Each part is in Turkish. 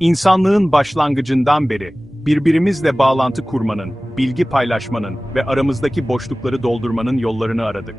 İnsanlığın başlangıcından beri birbirimizle bağlantı kurmanın, bilgi paylaşmanın ve aramızdaki boşlukları doldurmanın yollarını aradık.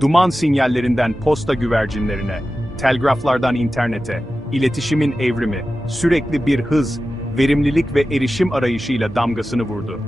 Duman sinyallerinden posta güvercinlerine, telgraflardan internete, iletişimin evrimi, sürekli bir hız, verimlilik ve erişim arayışıyla damgasını vurdu.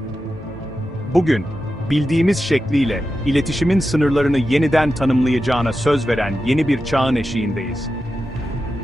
Bugün, bildiğimiz şekliyle, iletişimin sınırlarını yeniden tanımlayacağına söz veren yeni bir çağın eşiğindeyiz.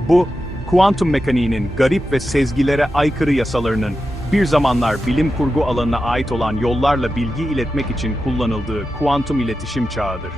Bu, kuantum mekaniğinin garip ve sezgilere aykırı yasalarının, bir zamanlar bilim kurgu alanına ait olan yollarla bilgi iletmek için kullanıldığı kuantum iletişim çağıdır.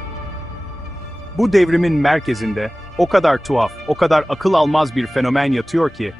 Bu devrimin merkezinde, o kadar tuhaf, o kadar akıl almaz bir fenomen yatıyor ki,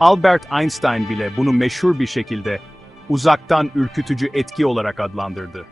Albert Einstein bile bunu meşhur bir şekilde, uzaktan ürkütücü etki olarak adlandırdı.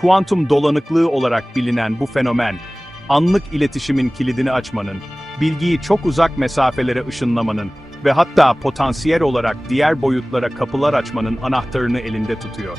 Kuantum dolanıklığı olarak bilinen bu fenomen, anlık iletişimin kilidini açmanın, bilgiyi çok uzak mesafelere ışınlamanın ve hatta potansiyel olarak diğer boyutlara kapılar açmanın anahtarını elinde tutuyor.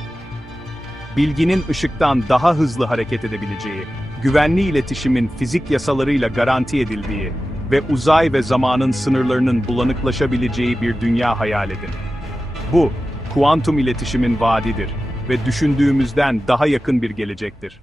Bilginin ışıktan daha hızlı hareket edebileceği, güvenli iletişimin fizik yasalarıyla garanti edildiği ve uzay ve zamanın sınırlarının bulanıklaşabileceği bir dünya hayal edin. Bu, kuantum iletişimin vaadidir ve düşündüğümüzden daha yakın bir gelecektir.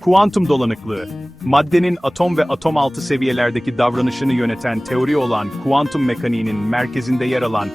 Kuantum dolanıklığı, maddenin atom ve atom altı seviyelerdeki davranışını yöneten teori olan kuantum mekaniğinin merkezinde yer alan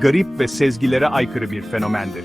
garip ve sezgilere aykırı bir fenomendir.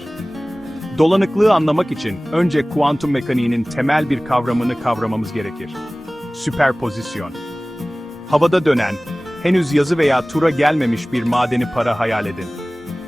Dolanıklığı anlamak için önce kuantum mekaniğinin temel bir kavramını kavramamız gerekir. Süperpozisyon. Havada dönen, henüz yazı veya tura gelmemiş bir madeni para hayal edin.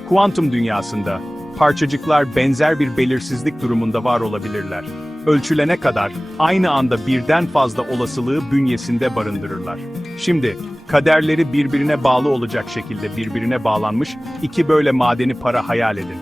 Kuantum dünyasında, parçacıklar benzer bir belirsizlik durumunda var olabilirler. Ölçülene kadar, aynı anda birden fazla olasılığı bünyesinde barındırırlar. Şimdi, kaderleri birbirine bağlı olacak şekilde birbirine bağlanmış iki böyle madeni para hayal edin.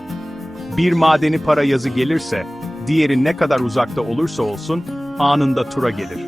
Bir madeni para yazı gelirse, diğeri ne kadar uzakta olursa olsun, anında tura gelir.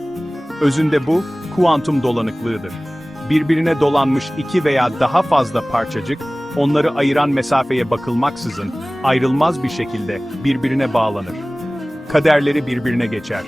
Özünde bu, kuantum dolanıklığıdır. Birbirine dolanmış iki veya daha fazla parçacık, onları ayıran mesafeye bakılmaksızın, ayrılmaz bir şekilde birbirine bağlanır. Kaderleri birbirine geçer.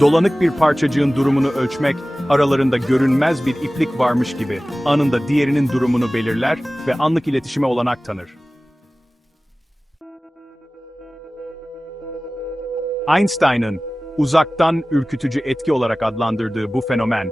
Dolanık bir parçacığın durumunu ölçmek, aralarında görünmez bir iplik varmış gibi, anında diğerinin durumunu belirler ve anlık iletişime olanak tanır. Einstein'ın uzaktan ürkütücü etki olarak adlandırdığı bu fenomen,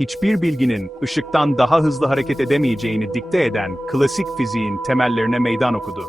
hiçbir bilginin ışıktan daha hızlı hareket edemeyeceğini dikte eden klasik fiziğin temellerine meydan okudu.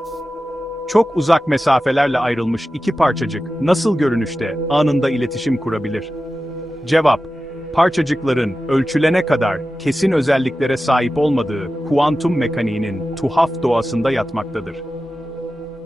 Çok uzak mesafelerle ayrılmış iki parçacık nasıl görünüşte anında iletişim kurabilir? Cevap, parçacıkların ölçülene kadar kesin özelliklere sahip olmadığı kuantum mekaniğinin tuhaf doğasında yatmaktadır.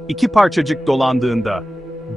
İki parçacık dolandığında,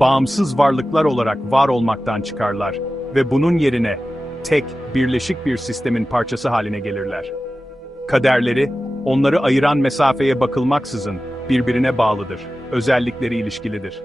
bağımsız varlıklar olarak var olmaktan çıkarlar ve bunun yerine tek, birleşik bir sistemin parçası haline gelirler. Kaderleri, onları ayıran mesafeye bakılmaksızın birbirine bağlıdır, özellikleri ilişkilidir.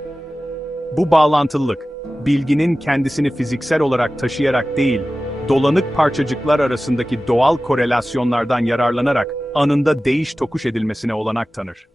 Bu bağlantılılık, bilginin kendisini fiziksel olarak taşıyarak değil, dolanık parçacıklar arasındaki doğal korelasyonlardan yararlanarak anında değiş tokuş edilmesine olanak tanır.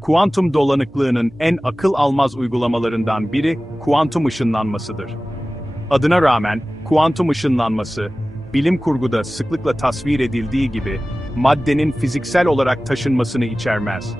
Kuantum dolanıklığının en akıl almaz uygulamalarından biri kuantum ışınlanmasıdır. Adına rağmen kuantum ışınlanması, bilim kurguda sıklıkla tasvir edildiği gibi maddenin fiziksel olarak taşınmasını içermez.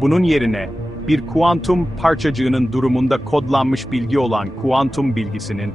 Bunun yerine bir kuantum parçacığının durumunda kodlanmış bilgi olan kuantum bilgisinin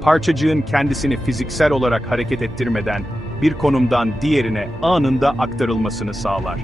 parçacığın kendisini fiziksel olarak hareket ettirmeden bir konumdan diğerine anında aktarılmasını sağlar.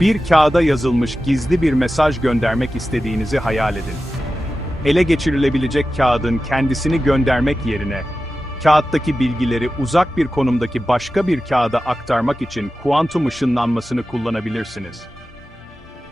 Bir kağıda yazılmış gizli bir mesaj göndermek istediğinizi hayal edin. Ele geçirilebilecek kağıdın kendisini göndermek yerine, kağıttaki bilgileri uzak bir konumdaki başka bir kağıda aktarmak için kuantum ışınlanmasını kullanabilirsiniz.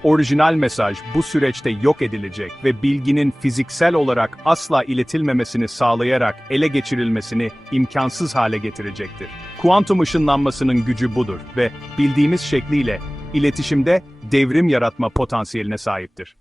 Orijinal mesaj bu süreçte yok edilecek ve bilginin fiziksel olarak asla iletilmemesini sağlayarak ele geçirilmesini imkansız hale getirecektir. Kuantum ışınlanmasının gücü budur ve bildiğimiz şekliyle iletişimde devrim yaratma potansiyeline sahiptir.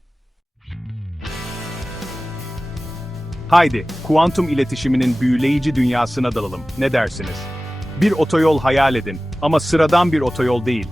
Haydi, kuantum iletişiminin büyüleyici dünyasına dalalım. Ne dersiniz? Bir otoyol hayal edin ama sıradan bir otoyol değil.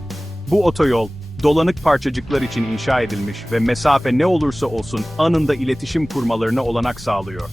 Bu otoyol dolanık parçacıklar için inşa edilmiş ve mesafe ne olursa olsun anında iletişim kurmalarına olanak sağlıyor.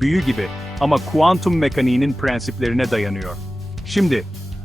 büyü gibi ama kuantum mekaniğinin prensiplerine dayanıyor. Şimdi,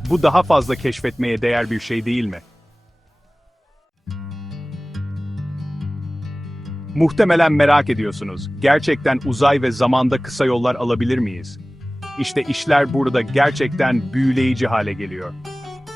bu daha fazla keşfetmeye değer bir şey değil mi? Muhtemelen merak ediyorsunuz. Gerçekten uzay ve zamanda kısa yollar alabilir miyiz? İşte işler burada gerçekten büyüleyici hale geliyor.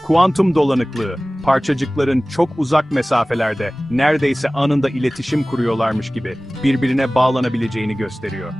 Kuantum dolanıklığı, parçacıkların çok uzak mesafelerde neredeyse anında iletişim kuruyorlarmış gibi birbirine bağlanabileceğini gösteriyor.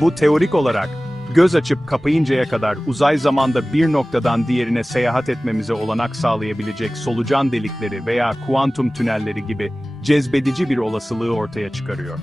Bu teorik olarak göz açıp kapayıncaya kadar uzay zamanda bir noktadan diğerine seyahat etmemize olanak sağlayabilecek solucan delikleri veya kuantum tünelleri gibi cezbedici bir olasılığı ortaya çıkarıyor.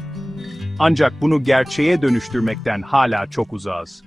Ancak bunu gerçeğe dönüştürmekten hala çok uzağız.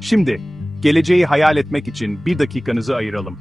Şimdi, geleceği hayal etmek için bir dakikanızı ayıralım.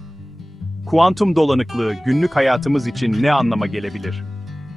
Kuantum dolanıklığı günlük hayatımız için ne anlama gelebilir?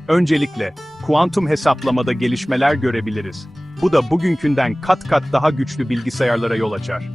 Öncelikle, kuantum hesaplamada gelişmeler görebiliriz. Bu da bugünkünden kat kat daha güçlü bilgisayarlara yol açar.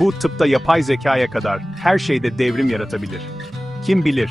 Bu tıpta yapay zekaya kadar her şeyde devrim yaratabilir. Kim bilir,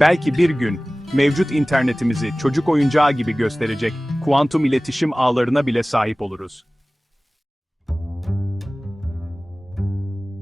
belki bir gün mevcut internetimizi çocuk oyuncağı gibi gösterecek kuantum iletişim ağlarına bile sahip oluruz.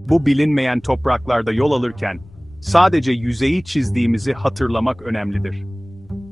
Bu bilinmeyen topraklarda yol alırken sadece yüzeyi çizdiğimizi hatırlamak önemlidir.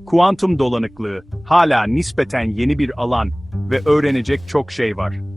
Kuantum dolanıklığı hala nispeten yeni bir alan ve öğrenecek çok şey var.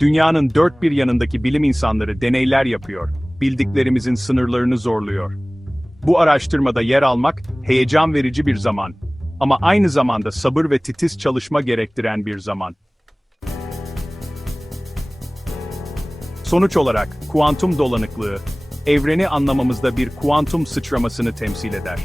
Dünyanın dört bir yanındaki bilim insanları deneyler yapıyor, bildiklerimizin sınırlarını zorluyor. Bu araştırmada yer almak heyecan verici bir zaman ama aynı zamanda sabır ve titiz çalışma gerektiren bir zaman. Sonuç olarak kuantum dolanıklığı evreni anlamamızda bir kuantum sıçramasını temsil eder.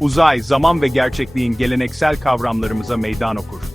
Uzay, zaman ve gerçekliğin geleneksel kavramlarımıza meydan okur.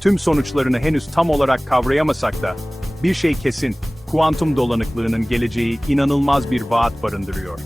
Tüm sonuçlarını henüz tam olarak kavrayamasak da, bir şey kesin, kuantum dolanıklığının geleceği inanılmaz bir vaat barındırıyor.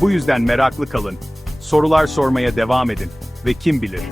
Bu yüzden meraklı kalın, sorular sormaya devam edin ve kim bilir,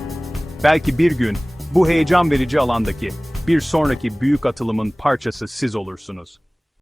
belki bir gün bu heyecan verici alandaki bir sonraki büyük atılımın parçası siz olursunuz.